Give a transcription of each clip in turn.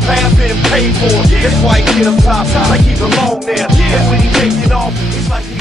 been paid for. That's why he get up top, like he belong there. And when he off, it's like he.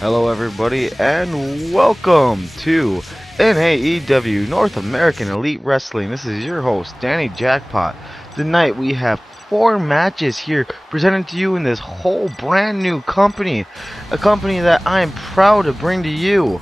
Hello, everybody, and welcome to NAEW North American Elite Wrestling. This is your host, Danny Jackpot. Tonight we have four matches here presented to you in this whole brand new company. A company that I am proud to bring to you.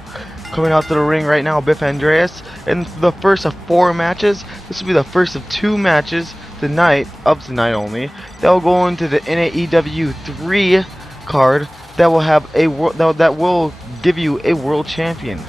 Coming out to the ring right now, Biff Andreas. And the first of four matches, this will be the first of two matches tonight, of tonight only, that will go into the NAEW 3 card that will have a world that will give you a world champion.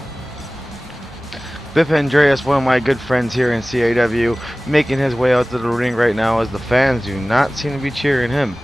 Biff Andreas, one of my good friends here in CAW, making his way out to the ring right now as the fans do not seem to be cheering him.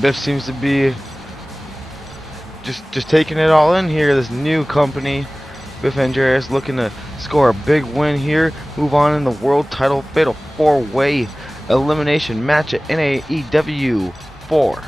Biff seems to be just just taking it all in here. This new company, Biff Andreas, looking to score a big win here. Move on in the world title fatal four-way elimination match at NAEW 4. Uh,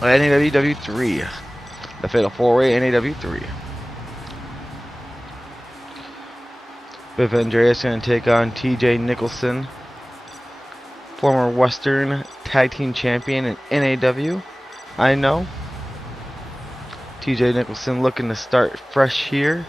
NAEW 3. The fatal four-way NAEW 3. Biff Andreas going to take on TJ Nicholson, former Western Tag Team Champion in NAW. I know. TJ Nicholson looking to start fresh here.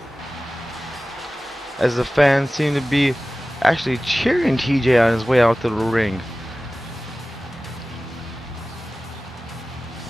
As the fans seem to be actually cheering TJ on his way out to the ring.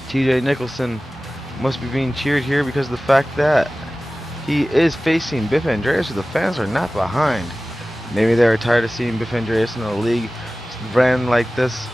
TJ Nicholson must be being cheered here because of the fact that he is facing Biff Andreas, who the fans are not behind. Maybe they're tired of seeing Biff Andreas in a league brand like this,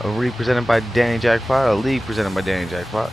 a league presented by Danny Jackpot, a league presented by Danny Jackpot.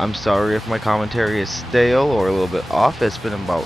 I'm sorry if my commentary is stale or a little bit off. It's been about,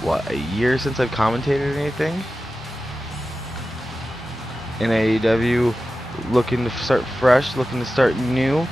what, a year since I've commentated anything? In AEW, looking to start fresh, looking to start new.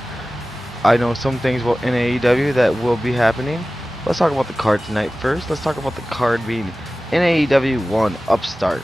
I know some things will in AEW that will be happening. Let's talk about the card tonight first. Let's talk about the card being in AEW 1 Upstart.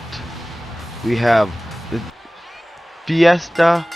We have the Fiesta,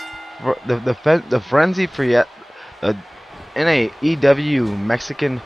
the the, the Frenzy Fiesta, the NAEW Mexican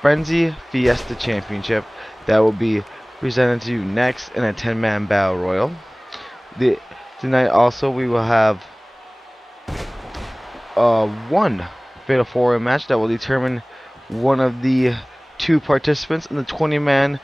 Frenzy Fiesta Championship that will be presented to you next in a 10-man battle royal. The tonight also we will have uh, one fatal four-way match that will determine one of the two participants in the 20-man,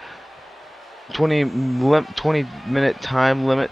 20 lim- 20 minute time limit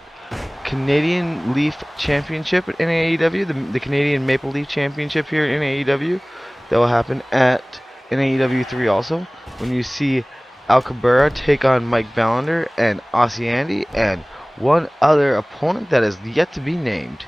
Canadian Leaf Championship in AEW, the, the Canadian Maple Leaf Championship here in AEW. That will happen at NAEW 3 also. When you see Al Cabrera take on Mike Valander and Aussie Andy and one other opponent that is yet to be named.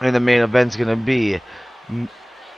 And the main event's going to be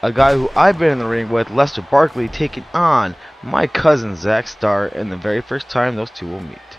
a guy who I've been in the ring with, Lester Barkley, taking on my cousin Zach Starr, and the very first time those two will meet.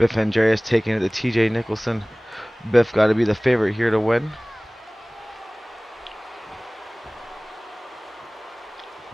Biff Andreas taking it to TJ Nicholson. Biff got to be the favorite here to win.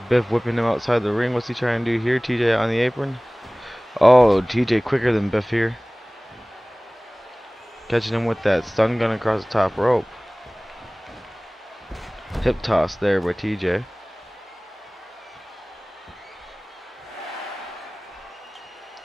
Biff whipping him outside the ring. What's he trying to do here? TJ on the apron. Oh, TJ quicker than Biff here. Catching him with that stun gun across the top rope. Hip toss there by TJ.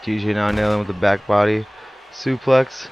TJ now nailing with the back body suplex.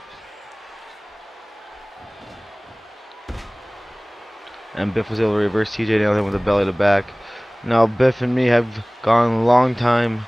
And Biff was able to reverse TJ nailed him with the belly to back. Now Biff and me have gone a long time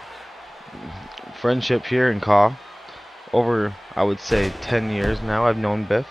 friendship here in CAW. Over, I would say, 10 years now I've known Biff.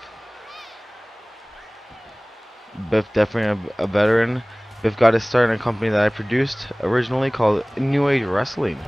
Biff definitely a, a veteran. Biff got his start in a company that I produced originally called New Age Wrestling.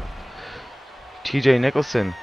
TJ Nicholson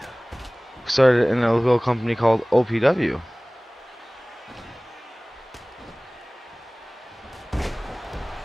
started in a little company called OPW.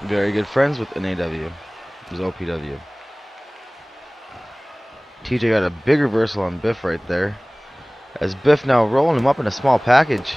Very good friends with NAW. It was OPW. TJ got a big reversal on Biff right there. As Biff now rolling him up in a small package.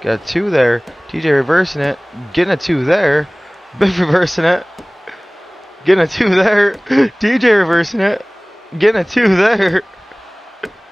Got a two there. TJ reversing it. Getting a two there. Biff reversing it. Getting a two there. TJ reversing it getting a two there.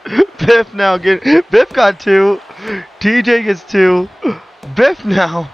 Biff now get Biff got two. TJ gets two. Biff now.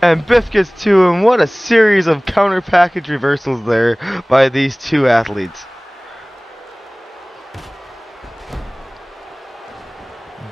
And Biff gets two, and what a series of counter package reversals there by these two athletes.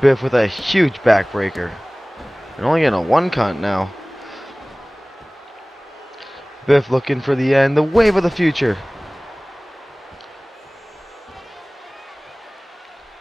Biff with a huge backbreaker. And only getting a one count now. Biff looking for the end, the wave of the future.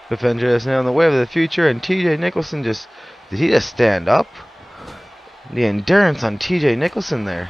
Biff Andreas now in the wave of the future. And TJ Nicholson just... Did he just stand up? The endurance on TJ Nicholson there.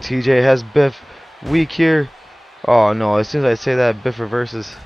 TJ has Biff weak here. Oh no, as soon as I say that, Biff reverses.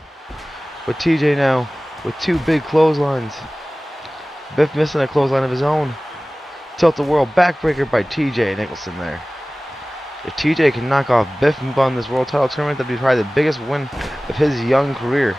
But TJ now with two big clotheslines. Biff missing a clothesline of his own. Tilt the world backbreaker by TJ Nicholson there. If TJ can knock off Biff and move on this world title tournament, that'd be probably the biggest win of his young career.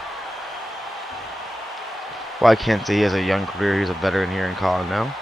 Well, I can't say he has a young career. He's a veteran here in Colin now.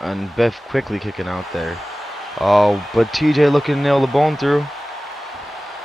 And Biff quickly kicking out there. Oh, but TJ looking to nail the bone through.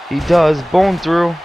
He does. Bone through.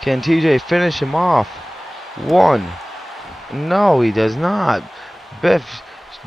Can TJ finish him off? One. No, he does not. Biff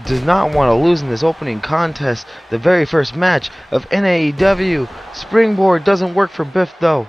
does not want to lose in this opening contest, the very first match of NAEW. Springboard doesn't work for Biff though.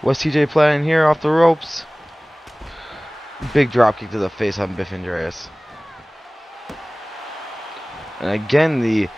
What's TJ playing here off the ropes? Big dropkick to the face on Biff Andreas. And again, the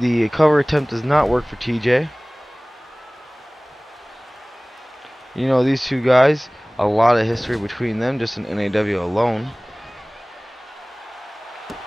the cover attempt does not work for TJ. You know, these two guys, a lot of history between them just in NAW alone.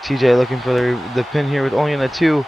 TJ looking for the, the pin here with only in a two.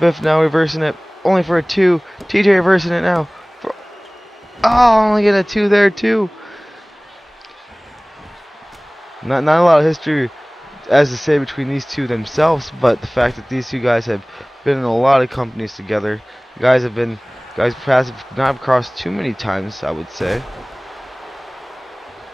Biff now reversing it, only for a two. TJ reversing it now. Oh, only get a two there too. Not not a lot of history as to say between these two themselves, but the fact that these two guys have been in a lot of companies together. Guys have been guys perhaps have not crossed too many times, I would say.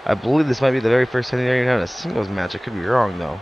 I believe this might be the very first time they're having a singles match. I could be wrong though.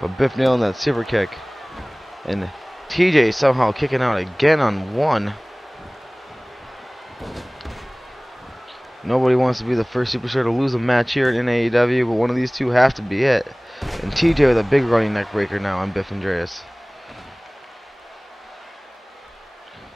But Biff nailing that super kick. And TJ somehow kicking out again on one. Nobody wants to be the first superstar to lose a match here in AEW, but one of these two have to be it. And TJ with a big running neck breaker now on Biff Andreas.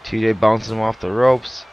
TJ bouncing him off the ropes.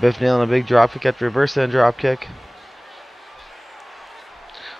Biff nailing a big dropkick after reversing a dropkick.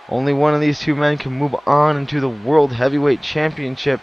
Only one of these two men can move on into the World Heavyweight Championship.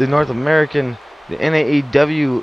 The North American, the NAEW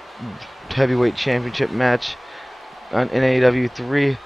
Heavyweight Championship match on NAW 3.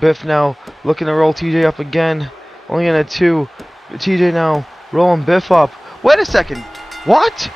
Biff now looking to roll TJ up again. Only in a 2. TJ now rolling Biff up. Wait a second. What?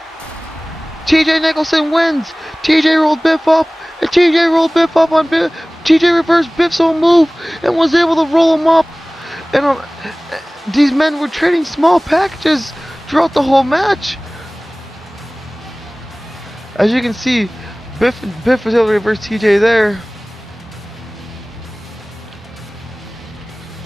TJ Nicholson wins. TJ rolled Biff up. And TJ rolled Biff up on Biff. TJ reversed Biff's own move and was able to roll him up. And um, these men were trading small packages throughout the whole match. As you can see, Biff, Biff was able to reverse TJ there.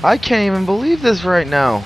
I can't even believe this right now.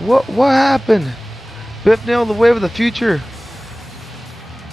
What what happened? Biff nailed the wave of the future.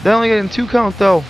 They only getting two count though.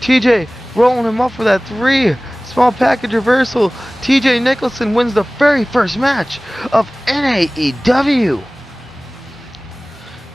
TJ rolling him up for that three. Small package reversal. TJ Nicholson wins the very first match of NAEW.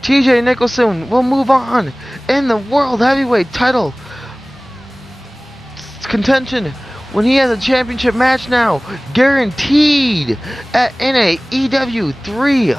TJ Nicholson will move on in the World Heavyweight title contention when he has a championship match now guaranteed at NAEW 3.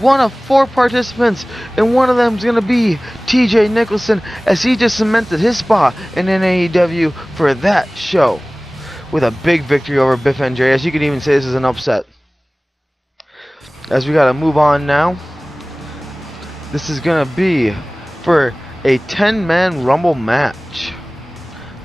One of four participants, and one of them is going to be TJ Nicholson as he just cemented his spot in NAEW for that show with a big victory over Biff Andreas. You can even say this is an upset. As we got to move on now. This is to be for a 10-man Rumble match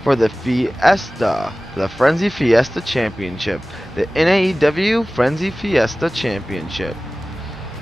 for the Fiesta, the Frenzy Fiesta Championship, the NAEW Frenzy Fiesta Championship.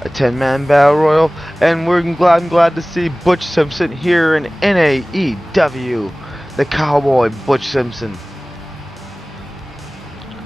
A 10-man battle royal, and we're glad, glad to see Butch Simpson here in NAEW, the Cowboy Butch Simpson.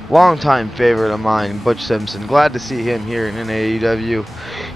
Longtime favorite of mine, Butch Simpson. Glad to see him here in AEW.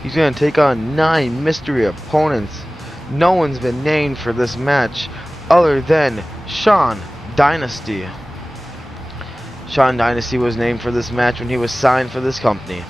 He's going to take on nine mystery opponents. No one's been named for this match other than Shawn Dynasty. Shawn Dynasty was named for this match when he was signed for this company.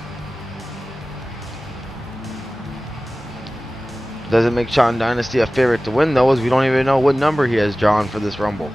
Doesn't make Shawn Dynasty a favorite to win though, as we don't even know what number he has drawn for this Rumble.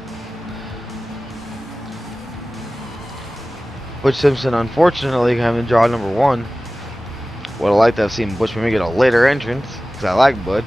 Butch Simpson, unfortunately, having draw number one. Would have liked to have seen Butch maybe get a later entrance, because I like Butch.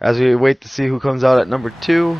As we wait to see who comes out at number two.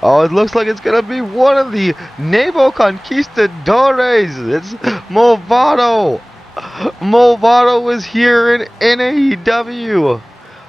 Oh, it looks like it's going to be one of the Naval Conquistadores. It's Movado. Movado is here in NAEW.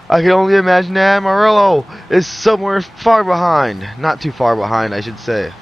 I can only imagine Amarillo is somewhere far behind. Not too far behind, I should say.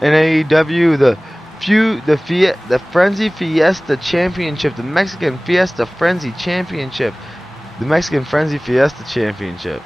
In AEW, the few the Fiat the Frenzy Fiesta Championship, the Mexican Fiesta Frenzy Championship, the Mexican Frenzy Fiesta Championship.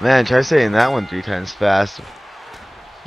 Man, try saying that one three times fast.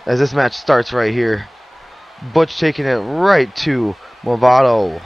As this match starts right here. Butch taking it right to Movado.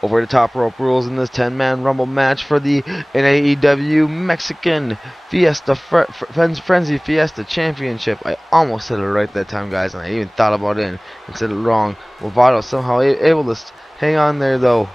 Over the top rope rules in this 10-man Rumble match for the NAEW Mexican Fiesta Fre Frenzy Fiesta Championship. I almost said it right that time, guys, and I even thought about it and said it wrong. Movado somehow able to hang on there, though.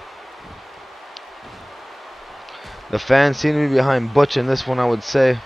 The fans seem to be behind Butch in this one, I would say.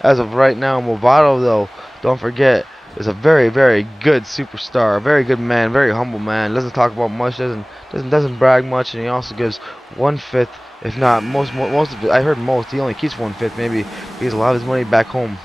As of right now, Movado, though, don't forget, is a very, very good superstar, a very good man, very humble man. Doesn't talk about much, doesn't doesn't doesn't brag much, and he also gives one fifth, if not most most of it. I heard most. He only keeps one fifth, maybe. He gives a lot of his money back home.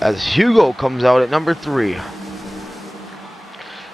As Hugo comes out at number three.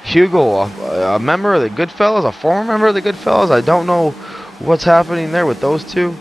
Hugo, a, a member of the Goodfellas, a former member of the Goodfellas. I don't know what's happening there with those two.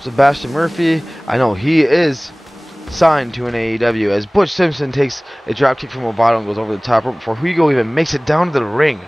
Sebastian Murphy, I know he is signed to an AEW as Butch Simpson takes a dropkick from Movado and goes over the top rope before Hugo even makes it down to the ring.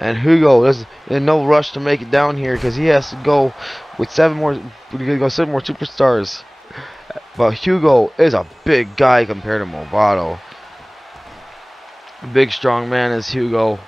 And Hugo is in no rush to make it down here because he has to go with seven more, go seven more superstars. But Hugo is a big guy compared to Movado. Big strong man is Hugo.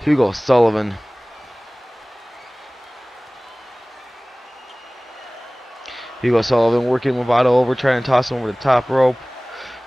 Hugo Sullivan. Hugo Sullivan working Movado over, trying to toss him over the top rope.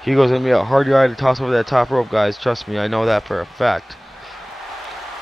Hugo's going to be a hard guy to toss over that top rope, guys. Trust me, I know that for a fact.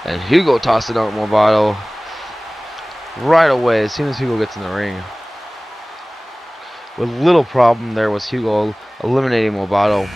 And Hugo tossed it out Movado right away as soon as Hugo gets in the ring. With little problem there was Hugo eliminating Movado.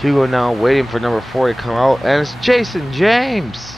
Hugo now waiting for number four to come out, and it's Jason James,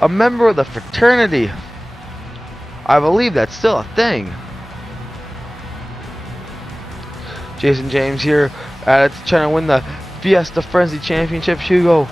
a member of the fraternity. I believe that's still a thing. Jason James here uh, trying to win the Fiesta Frenzy Championship. Hugo.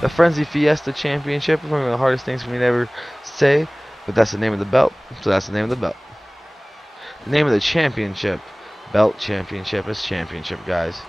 The Frenzy Fiesta Championship. One of the hardest things for me to ever say. But that's the name of the belt. So that's the name of the belt. The name of the championship. Belt championship is championship, guys.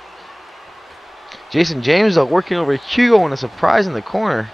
Jason James though working over Hugo in a surprise in the corner.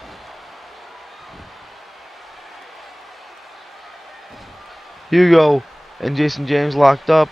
Hugo and Jason James locked up.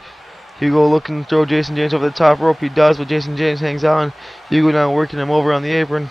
Hugo looking to throw Jason James over the top rope. He does, but Jason James hangs on. Hugo now working him over on the apron.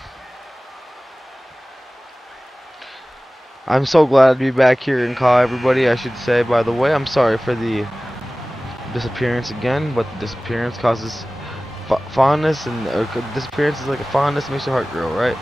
I'm so glad to be back here in CAW everybody, I should say, by the way. I'm sorry for the disappearance again, but the disappearance causes fondness, and uh, disappearance is like a fondness makes your heart grow, right?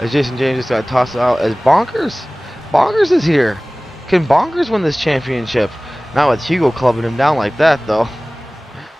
As Jason James just got tossed out as Bonkers. Bonkers is here. Can Bonkers win this championship? Not with Hugo clubbing him down like that, though.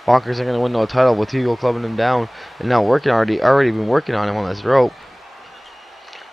Bonkers ain't gonna win no title with Hugo clubbing him down and now working already already been working on him on this rope.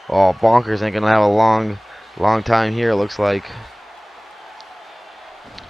Oh, Bonkers ain't gonna have a long, long time here. It looks like.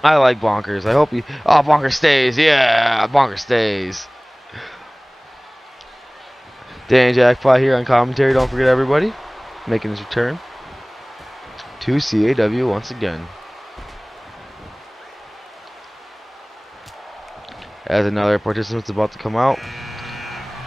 I like Bonkers. I hope he. Oh, Bonkers stays. Yeah, Bonkers stays. Dan Jackpot here on commentary. Don't forget everybody making his return to CAW once again. As another participant's about to come out.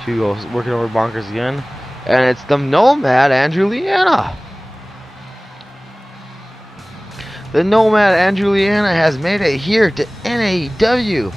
Hugo's working over Bonkers again. And it's the Nomad, Andrew Leanna. The Nomad and Juliana has made it here to NAEW.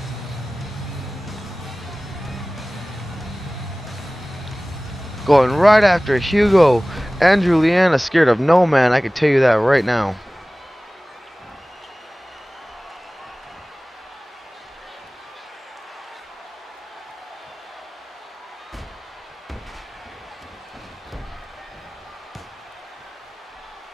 Going right after Hugo and Juliana scared of no man, I can tell you that right now.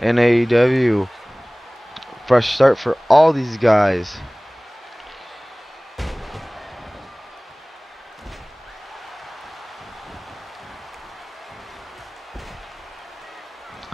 NAEW. Fresh start for all these guys.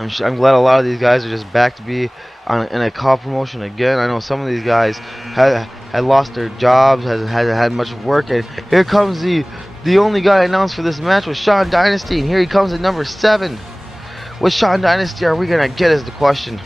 I'm, I'm glad a lot of these guys are just back to be on in a CAW promotion again. I know some of these guys had had lost their jobs, hasn't had had much work, and here comes the the only guy announced for this match was Shawn Dynasty, and here he comes at number seven. What Shawn Dynasty are we gonna get? Is the question.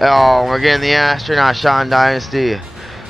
Oh, we're getting the astronaut Shawn Dynasty.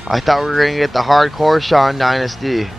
I thought we were gonna get the hardcore Shawn Dynasty,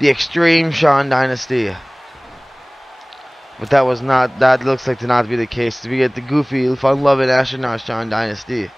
the extreme Shawn Dynasty. But that was not, that looks like to not be the case. We get the goofy, fun-loving astronaut Shawn Dynasty.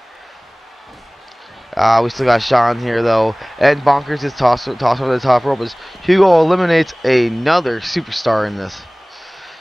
Uh, we still got Shawn here though. And Bonkers is tossed, tossed over the top rope as Hugo eliminates another superstar in this.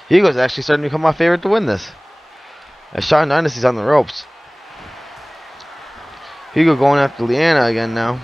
Hugo's actually starting to become my favorite to win this. As Shawn Dynasty's on the ropes. Hugo going after Leanna again now.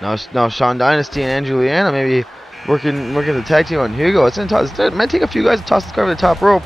Now, now Shawn Dynasty and Andrew Leanna maybe working working the tag team on Hugo. It's, in toss, it might take a few guys to toss this guy over the top rope.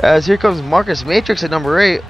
As here comes Marcus Matrix at number eight.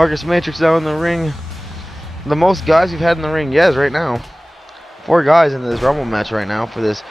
Marcus Matrix down in the ring. The most guys we've had in the ring, yes, right now. Four guys in this Rumble match right now for this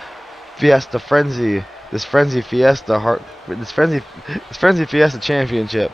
Fiesta Frenzy, this Frenzy Fiesta Heart, this Frenzy, this Frenzy Fiesta Championship.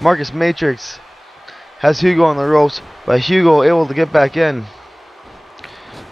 Marcus Matrix has Hugo on the ropes, but Hugo able to get back in.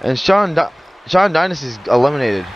And Shawn, Di Shawn Dynasty's eliminated.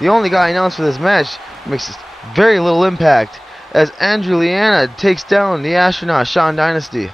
The only guy announced for this match makes very little impact as Andrew Leanna takes down the astronaut Shawn Dynasty.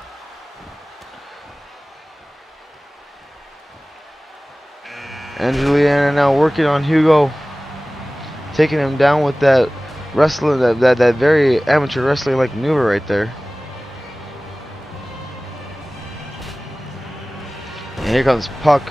Andrew Leanna now working on Hugo, taking him down with that wrestling, that, that, that very amateur wrestling like maneuver right there. And here comes Puck.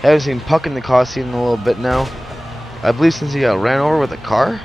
Haven't seen Puck in the costume in a little bit now. I believe since he got ran over with a car.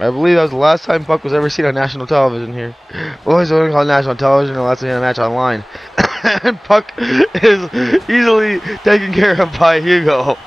I believe that was the last time Puck was ever seen on national television here. What was it called national television? The last he a match online. and Puck is easily taken care of by Hugo.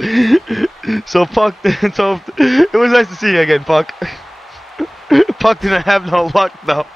so Puck, so it was nice to see you again, Puck. Puck didn't have no luck though.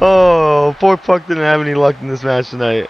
Oh, poor Puck didn't have any luck in this match tonight.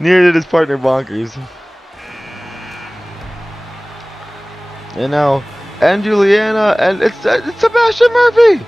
Neither did his partner Bonkers. And know, and Juliana, and it's, uh, it's Sebastian Murphy.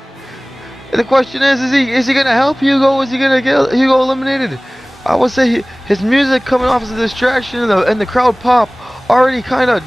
And the question is, is he is he gonna help Hugo? Is he gonna get Hugo eliminated? I would say he, his music coming off as a distraction and the, and the crowd pop already kind of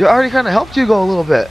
already kind of helped Hugo a little bit.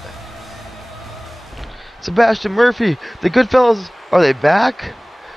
Sebastian Murphy, the Goodfellas, are they back?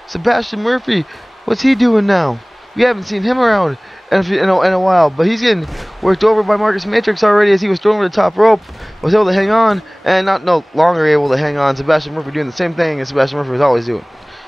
Sebastian Murphy, what's he doing now? We haven't seen him around in a, in a, while, but he's getting worked over by Marcus Matrix already as he was thrown over the top rope, was able to hang on, and not no longer able to hang on. Sebastian Murphy doing the same thing as Sebastian Murphy was always doing,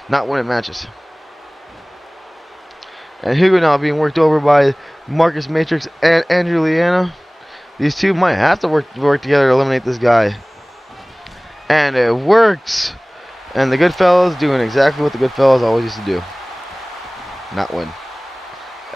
not winning matches. And Hugo now being worked over by Marcus Matrix and Andrew Leanna. These two might have to work work together to eliminate this guy. And it works. And the Goodfellas doing exactly what the Goodfellas always used to do. Not win.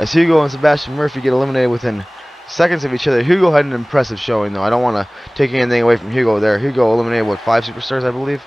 As Hugo and Sebastian Murphy get eliminated within seconds of each other. Hugo had an impressive showing, though. I don't want to take anything away from Hugo there. Hugo eliminated, what, five superstars, I believe?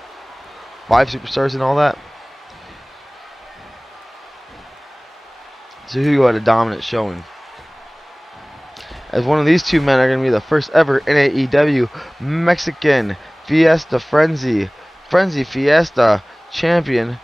Five superstars and all that? So Hugo had a dominant showing. As one of these two men are going to be the first ever NAEW Mexican Fiesta Frenzy, Frenzy Fiesta champion.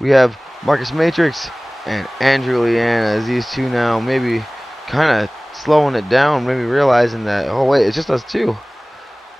We have Marcus Matrix and Andrew Leanna as these two now maybe kind of slowing it down, maybe realizing that, oh wait, it's just us two.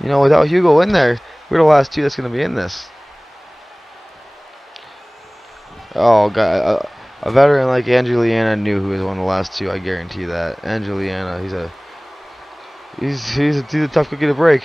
You know, without Hugo in there, we're the last two that's going to be in this. Oh, God. A, a veteran like Andrew Leanna knew who was one of the last two, I guarantee that. Andrew Leanna, he's a... He's, he's, a, he's a tough cookie to break.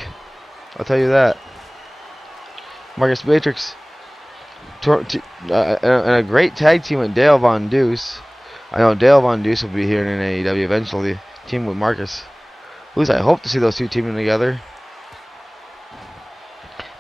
I'll tell you that. Marcus Matrix. Uh, and a great tag team with Dale Von Deuce. I know Dale Von Deuce will be here in AEW eventually. Team with Marcus. At least I hope to see those two teaming together.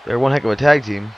They're one heck of a tag team.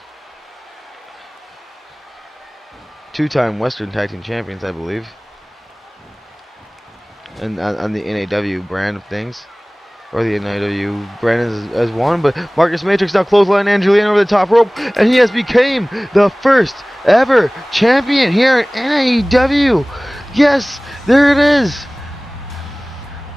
Two-time Western Tag Team Champions, I believe. And on, on the NAW brand of things or the NIW Brandon has, won, but Marcus Matrix now clothesline Angelina over the top rope, and he has became the first ever champion here in NAEW. Yes, there it is.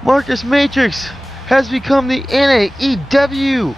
Marcus Matrix has become the NAEW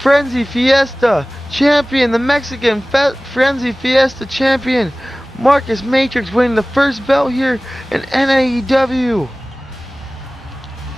Frenzy Fiesta champion, the Mexican Fe Frenzy Fiesta champion. Marcus Matrix winning the first belt here in NAEW.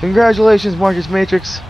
Congratulations, Marcus Matrix.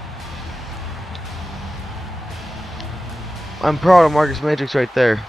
I'm proud of Marcus Matrix right there.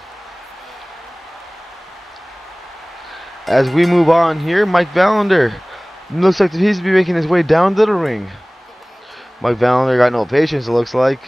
As we move on here, Mike Valander looks like he's be making his way down to the ring. Mike Valander got no patience, it looks like,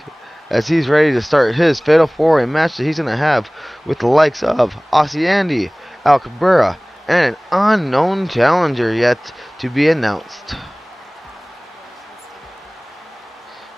as he's ready to start his Fatal 4 match that he's going to have with the likes of Aussie Andy, Al Cabrera, and an unknown challenger yet to be announced.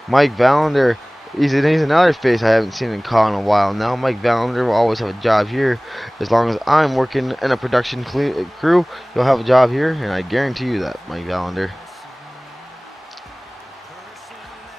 Mike Valander, he's, he's another face I haven't seen in CAW in a while now. Mike Valander will always have a job here. As long as I'm working in a production crew, you'll have a job here, and I guarantee you that, Mike Valander.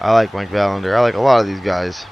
I like Mike Valander. I like a lot of these guys.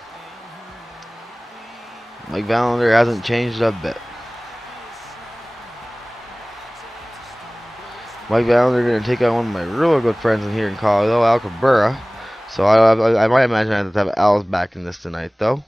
Mike Valander hasn't changed a bit. Mike Valander going to take on one of my real good friends in here in Colorado, Al Cabrera. So I, I, I might imagine I have to have Alice back in this tonight, though.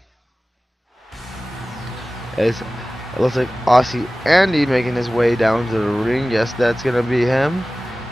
It's, it looks like Aussie Andy making his way down to the ring. Yes, that's going to be him.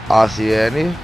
Aussie Andy.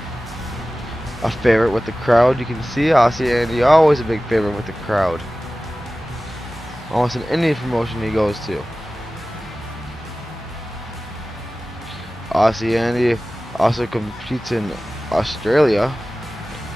A favorite with the crowd. You can see Aussie Andy always a big favorite with the crowd. Almost in any promotion he goes to. Aussie Andy also competes in Australia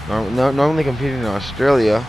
normally competing in Australia.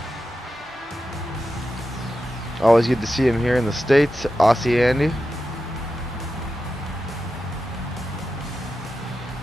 Always good to see him here in the States. Aussie Andy.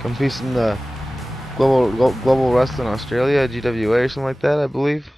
Competes in the Global Global Wrestling Australia, GWA or something like that, I believe.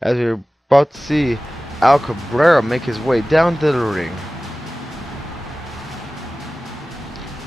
As we're about to see Al Cabrera make his way down to the ring.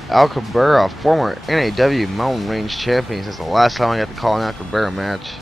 Al Cabrera, former NAW Mountain Range champion since the last time I got to call an Al Cabrera match.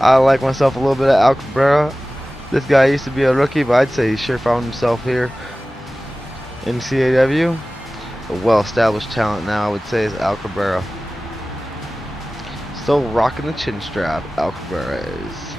I like myself a little bit of Al Cabrera. This guy used to be a rookie, but I'd say he sure found himself here in CAW. A well-established talent now, I would say, is Al Cabrera. Still rocking the chin strap, Al Cabrera is.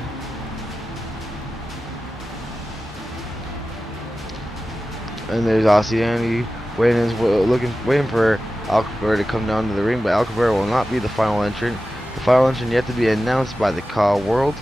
And there's Aussie Waiting, looking, waiting for Al Cabrera to come down to the ring, but Al Cabrera will not be the final entrant. The final entrant yet to be announced by the CAW World,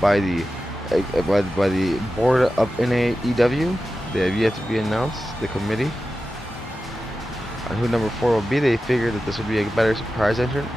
by the uh, by, by the board of NAEW. They have yet to be announced. The committee on who number four will be. They figured that this would be a better surprise entrant.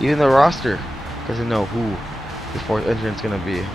Even the roster doesn't know who the fourth entrant is going to be.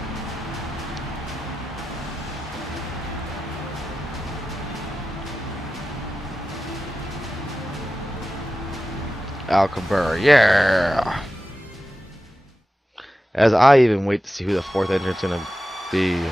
Al Cabrera, yeah! As I even wait to see who the fourth entrant's gonna be.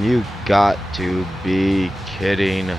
You got to be kidding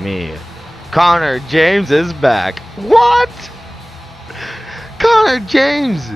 me. Connor James is back. What? Connor James!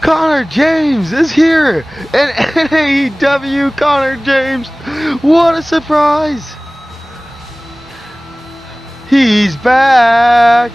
Connor James is here! And NAEW Connor James! What a surprise! He's back!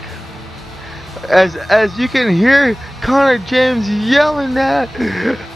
As as you can hear Connor James yelling that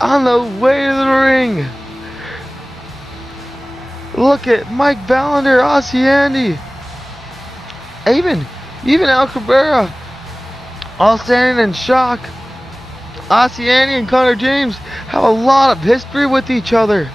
on the way to the ring. Look at Mike Valander, Aussie Andy. Even, even Al Cabrera. All standing in shock. Aussie Andy and Connor James have a lot of history with each other.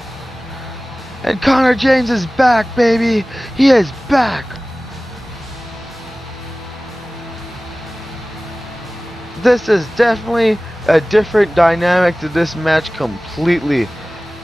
And Connor James is back, baby. He is back. This is definitely a different dynamic to this match completely.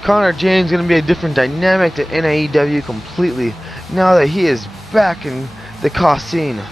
Connor James is going to be a different dynamic to NAEW completely now that he is back in the Cosine.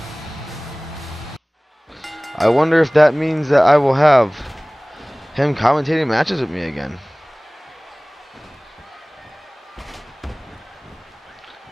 I wonder if that means that I will have him commentating matches with me again.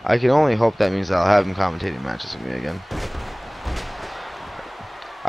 I can only hope that means I'll have him commentating matches with me again.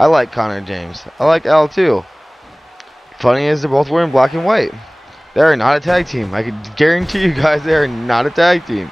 I like Connor James. I like Al too. Funny is they're both wearing black and white. They are not a tag team. I can guarantee you guys they are not a tag team.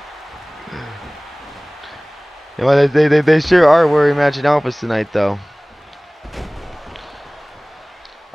Know, they, they, they sure are wearing matching outfits tonight though.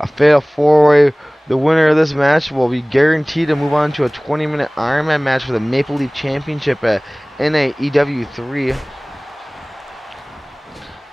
A fatal four-way. The winner of this match will be guaranteed to move on to a 20-minute Iron Man match for the Maple Leaf Championship at NAEW 3.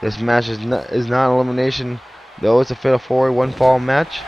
This match is not is not an elimination, though it's a fatal four one fall match.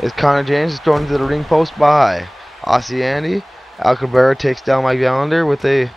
As Connor James is thrown into the ring post by Aussie Andy, Al Cabrera takes down Mike Valander with a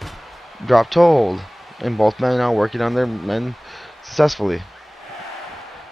drop hold, and both men now working on their men successfully.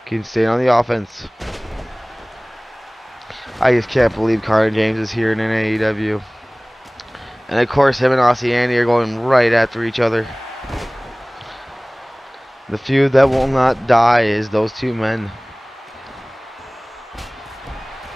Keep staying on the offense. I just can't believe Connor James is here in AEW. And of course, him and Aussie Andy are going right after each other. The few that will not die is those two men.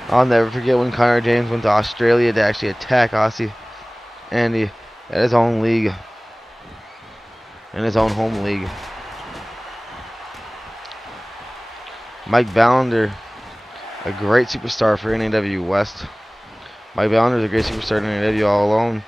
I'll never forget when Connor James went to Australia to actually attack Aussie Andy at his own league. In his own home league. Mike Valander, a great superstar for NAW West. Mike is a great superstar in NAW all alone.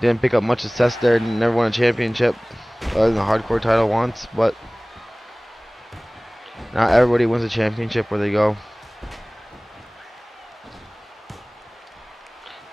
Didn't pick up much success there, never won a championship other than the hardcore title once, but not everybody wins a championship where they go.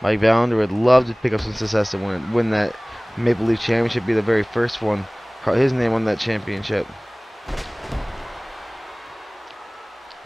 Mike Valander would love to pick up some success and win, win that Maple Leaf Championship, be the very first one. His name won that championship.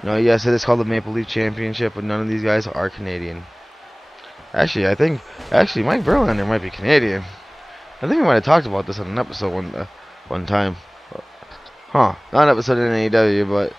No, yes, it is called the Maple Leaf Championship, but none of these guys are Canadian. Actually, I think, actually, Mike Verlander might be Canadian. I think we might have talked about this on an episode one uh, one time. Huh. Not an episode in AEW, but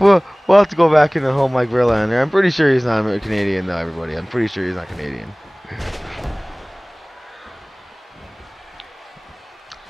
we'll, we'll have to go back in the whole Mike Verlander. I'm pretty sure he's not a Canadian, though, everybody. I'm pretty sure he's not Canadian.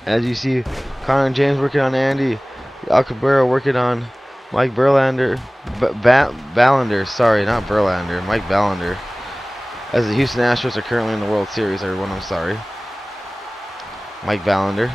As you see, Connor and James working on Andy. Al Cabrera working on Mike Verlander. Valander, sorry, not Verlander. Mike Valander. As the Houston Astros are currently in the World Series, everyone, I'm sorry. Mike Valander.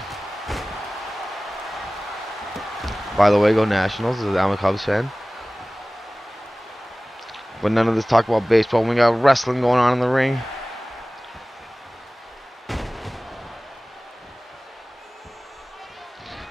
By the way, go Nationals. I'm a Cubs fan. But none of this talk about baseball. We got wrestling going on in the ring.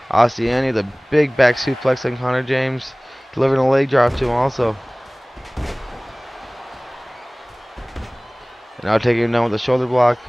Aussie Andy, the big back suplex on Connor James. Delivering a leg drop to him also. And now taking him down with a shoulder block.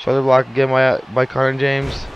Shoulder block again by, by Connor James.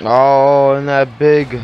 Oh, and that big,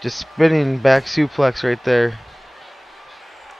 just spinning back suplex right there.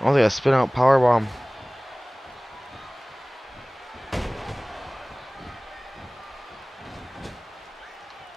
Oh, Only a spin out power bomb.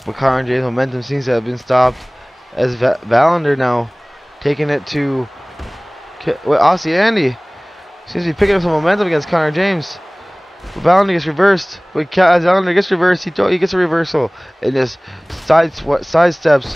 But Connor James' momentum seems to have been stopped as Va Valander now taking it to well, Aussie Andy. Seems to be picking up some momentum against Connor James. But Valander gets reversed. But as uh, Valander gets reversed, he, he gets a reversal. And just side, side steps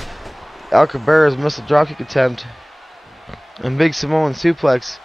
Al Cabrera's missile dropkick attempt. And big Samoan suplex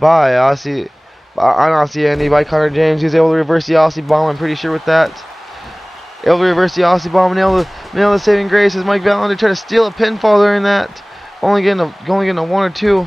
by Aussie on Aussie Andy by Connor James. He's able to reverse the Aussie bomb, I'm pretty sure with that. Able to reverse the Aussie bomb and nail the, nail the saving grace as Mike Valander tried to steal a pinfall during that. Only getting a, only getting a one or two.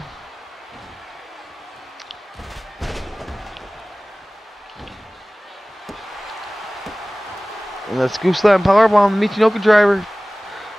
And that scoop slam powerbomb, the Michinoku driver.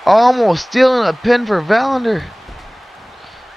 Almost stealing a pin for Valander.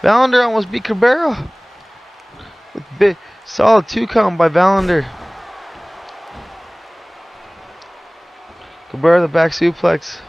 Valander almost beat Cabrera. With big, Solid two count by Valander. Cabrera the back suplex.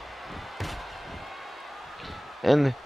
And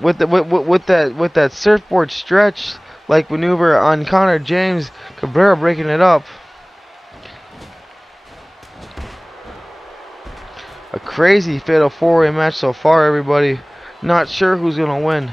with the with, with, with that with that surfboard stretch like maneuver on Connor James, Cabrera breaking it up. A crazy fatal four-way match so far, everybody. Not sure who's gonna win.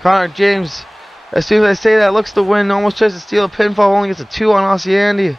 Connor James, as soon as I say that, looks to win. Almost tries to steal a pinfall, only gets a two on Aussie Andy.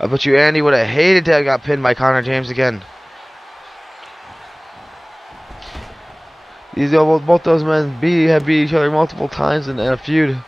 I bet you Andy would have hated to have got pinned by Connor James again. These both, both those men beat, have beat each other multiple times in, in a feud.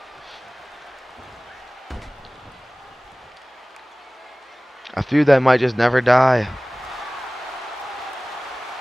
A feud that might just never die.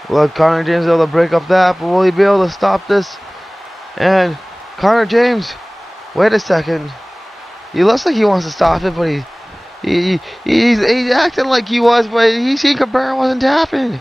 Look, Connor James able to break up that, but will he be able to stop this? And Connor James, wait a second. He looks like he wants to stop it, but he, he, he's, he's acting like he was, but he seen Cabrera wasn't tapping.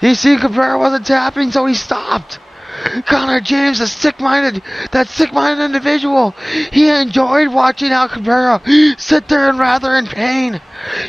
He seen Cabrera wasn't tapping, so he stopped. Connor James, a sick-minded, that sick-minded individual. He enjoyed watching Al Cabrera sit there and rather in pain.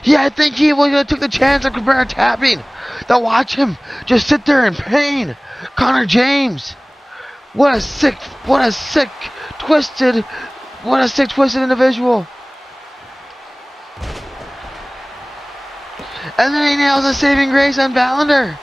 Yeah, I think he would have took the chance of Cabrera tapping. To watch him just sit there in pain. Connor James. What a sick, what a sick, twisted, what a sick, twisted individual. And then he nails a saving grace on Valander.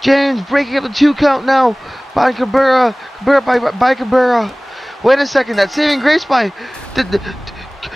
James breaking up the two count now by Cabrera. Cabrera by, by Cabrera. Wait a second, that saving grace by the, the,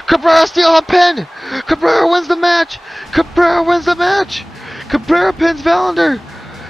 Cabrera steals a pin. Cabrera wins the match. Cabrera wins the match. Cabrera pins Valander.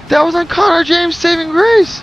That was on Connor James saving grace.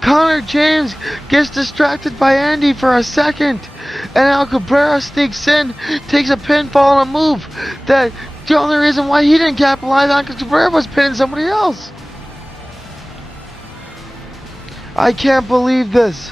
Connor James gets distracted by Andy for a second. And Al Cabrera sneaks in, takes a pinfall on a move that the only reason why he didn't capitalize on because Cabrera was pinning somebody else. I can't believe this.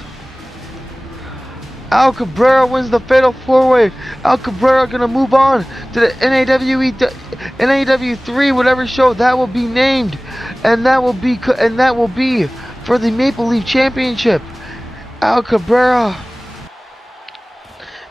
Al Cabrera wins the Fatal 4-Way. Al Cabrera gonna move on to the NAWE, NAW 3, whatever show that will be named, and that will be and that will be for the Maple Leaf Championship. Al Cabrera.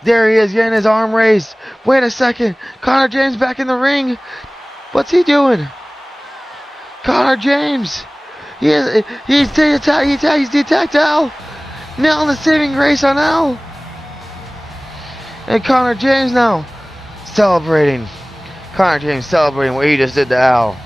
There he is getting his arm raised. Wait a second. Connor James back in the ring. What's he doing? Connor James. He is, he's the. He he's the Al. Now the saving grace on Al. And Connor James now celebrating. Connor James celebrating what he just did to Al.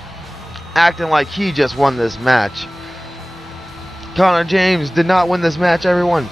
Acting like he just won this match. Connor James did not win this match, everyone.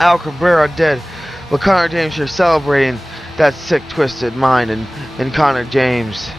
Al Cabrera did. But Connor James here celebrating that sick, twisted mind and, and Connor James.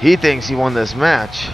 He thinks he won this match.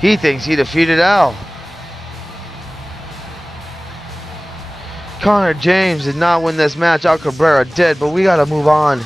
He thinks he defeated Al. Connor James did not win this match. Al Cabrera did, but we got to move on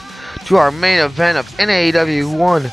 to our main event of NAW 1.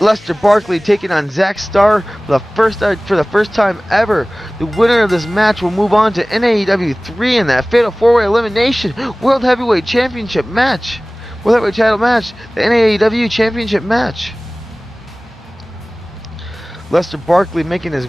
Lester Barkley taking on Zach Starr for the first uh, for the first time ever. The winner of this match will move on to NAW 3 in that Fatal 4-Way Elimination World Heavyweight Championship match. World Heavyweight Title match, the NAW Championship match. Lester Barkley making his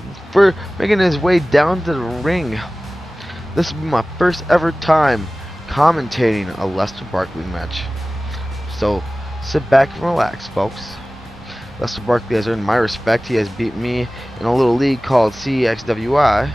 making his way down to the ring. This will be my first ever time commentating a Lester Barkley match. So sit back and relax, folks. Lester Barkley has earned my respect. He has beat me in a little league called CXWI.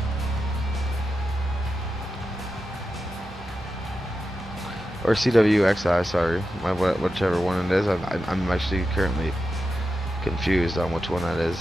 Or CWXI, sorry. whichever one it is. I'm, I'm actually currently confused on which one that is.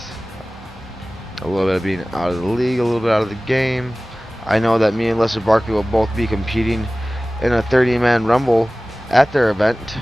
A little bit of being out of the league, a little bit out of the game. I know that me and Lester Barkley will both be competing in a 30-man Rumble at their event.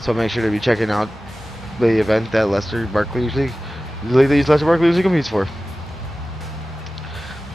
So make sure to be checking out the event that Lester Barkley usually, Lester Barkley usually competes for.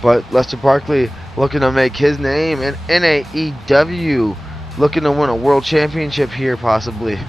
But Lester Barkley looking to make his name in NAEW, looking to win a world championship here possibly.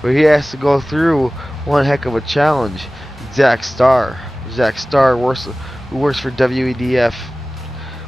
But he has to go through one heck of a challenge. Zach Starr. Zach Starr works, who works for WEDF,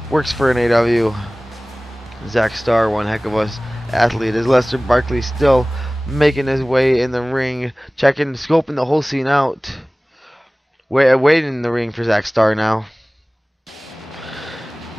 works for NAW. Zach Starr, one heck of a athlete. Is Lester Barkley still making his way in the ring, checking, scoping the whole scene out. Wait, uh, waiting in the ring for Zach Starr now.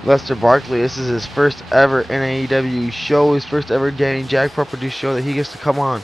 Lester Barkley. This is his first ever NAEW show, his first ever Danny Jackpot produced show that he gets to come on.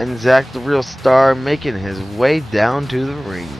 And Zach the Real Star making his way down to the ring.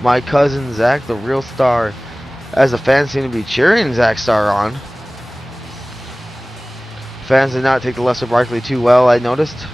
My cousin Zach the Real Star, as the fans seem to be cheering Zach Starr on. Fans did not take the Lester Barkley too well, I noticed.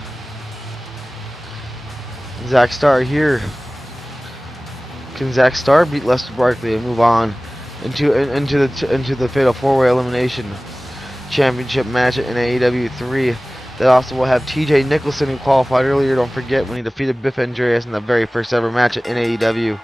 Zach Starr here. Can Zach Starr beat Lester Barkley and move on into into the into the fatal four-way elimination championship match in AEW 3? That also will have TJ Nicholson who qualified earlier. Don't forget when he defeated Biff Andreas in the very first ever match at AEW.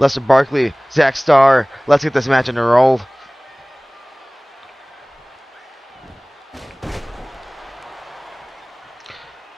Lester Barkley, Zach Starr. Let's get this match in a roll.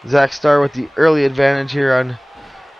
Zach Starr with the early advantage here on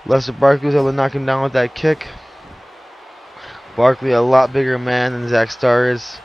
Lester Barkley was able to knock him down with that kick. Barkley a lot bigger man than Zach Starr is.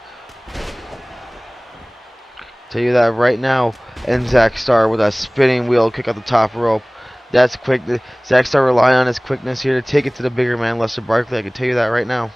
Tell you that right now. And Zach Starr with a spinning wheel kick at the top rope. That's quick. Zach Starr relying on his quickness here to take it to the bigger man, Lester Barkley. I can tell you that right now.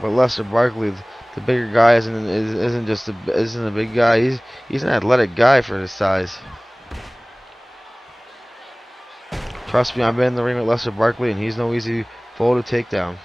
But Lester Barkley, the bigger guy, isn't isn't just a, isn't a big guy. He's he's an athletic guy for his size. Trust me, I've been in the ring with Lester Barkley, and he's no easy foe to take down.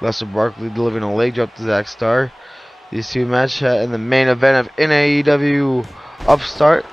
Lester Barkley delivering a leg drop to Zach Starr. These two match uh, in the main event of NAEW Upstart.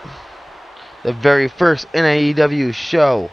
The very first NAEW show.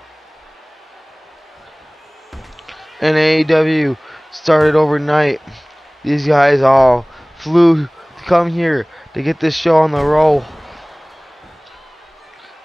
NAEW started overnight. These guys all flew to come here to get this show on the roll.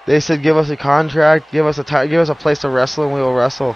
They said, "Give us a contract, give us a give us a place to wrestle, and we will wrestle."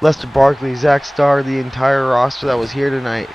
Lester Barkley, Zach Starr, the entire roster that was here tonight.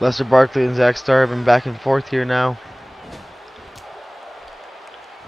Lester Barkley and Zach Starr have been back and forth here now.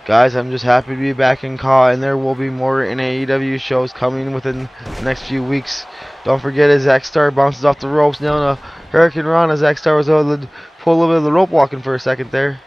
Guys, I'm just happy to be back in CAW, and there will be more NAEW shows coming within the next few weeks. Don't forget, as Zach Starr bounces off the ropes, nailing a hurricanrana, Zach Starr was able to pull a little bit of the rope walking for a second there.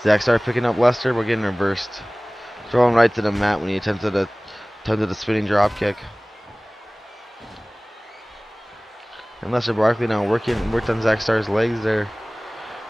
Zach Starr picking up Lester, but getting reversed. Throwing right to the mat when he attempted a, attempted a spinning drop kick. And Lester Barkley now working worked on Zach Starr's legs there.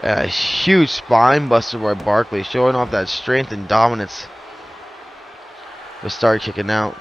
A huge spine buster by Barkley, showing off that strength and dominance. The Star kicking out.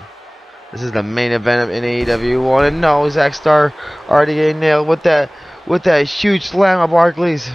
This is the main event of NAEW. Want to know Zach Starr already getting nailed with that with that huge slam of Barkley's.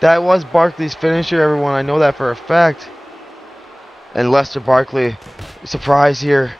That was Barkley's finisher, everyone. I know that for a fact. And Lester Barkley, surprise here,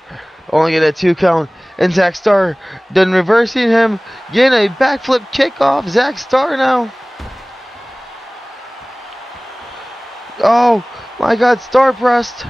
only get a two count. And Zach Starr then reversing him, getting a backflip kickoff. Zach Starr now. Oh my god, star pressed.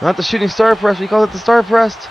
Not the shooting star press, we call it the star pressed.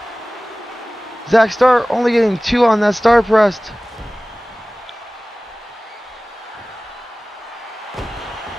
Zach Starr only getting two on that star pressed.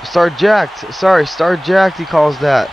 Star jacked. Sorry, star jacked he calls that.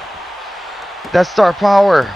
That's star power.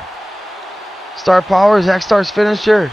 Star power, Zach Starr's finisher.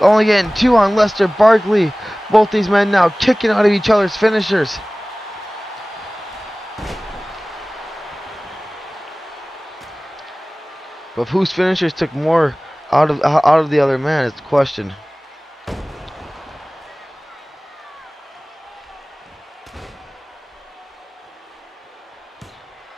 Only getting two on Lester Barkley. Both these men now kicking out of each other's finishers. But whose finishers took more out of out of the other man is the question.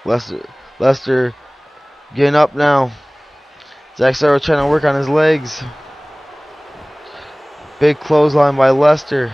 Lester Lester getting up now. Zack Sabre trying to work on his legs. Big clothesline by Lester.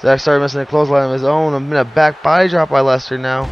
Zack started missing a clothesline of his own. A back body drop by Lester now.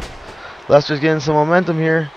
Lester's getting some momentum here.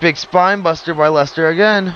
Big spine buster by Lester again.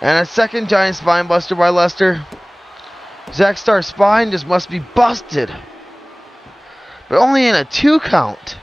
And a second giant spine buster by Lester. Zach Starr's spine just must be busted. But only in a two count.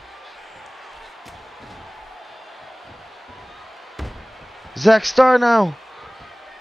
Zach Starr now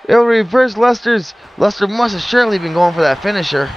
It'll reverse Lester's. Lester must have surely been going for that finisher.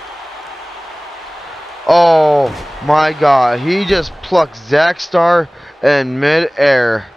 Oh my god. He just plucked Zach Starr in midair.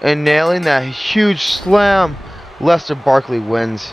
And nailing that huge slam. Lester Barkley wins.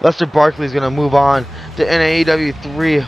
Lester Barkley is going to move on to NAEW 3.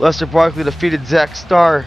Lester Barkley defeated Zach Starr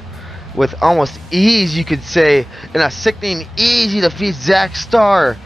with almost ease, you could say, in a sickening easy He defeats Zach Starr.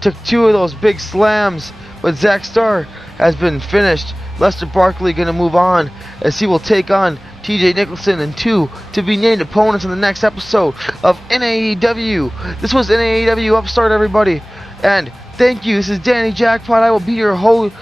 Took two of those big slams, but Zach Starr has been finished. Lester Barkley going to move on as he will take on TJ Nicholson and two to be named opponents in the next episode of NAEW. This was NAEW Upstart, everybody. And thank you. This is Danny Jackpot. I will be your host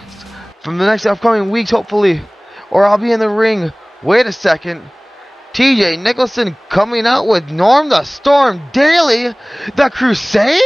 from the next upcoming weeks, hopefully. Or I'll be in the ring. Wait a second. TJ Nicholson coming out with Norm the Storm Daly. The Crusade?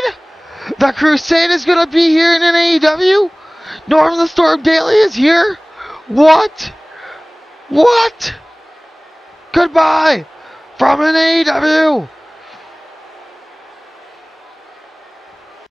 The Crusade is going to be here in AEW? Norm the Storm Daly is here? What? What? Goodbye from an AEW.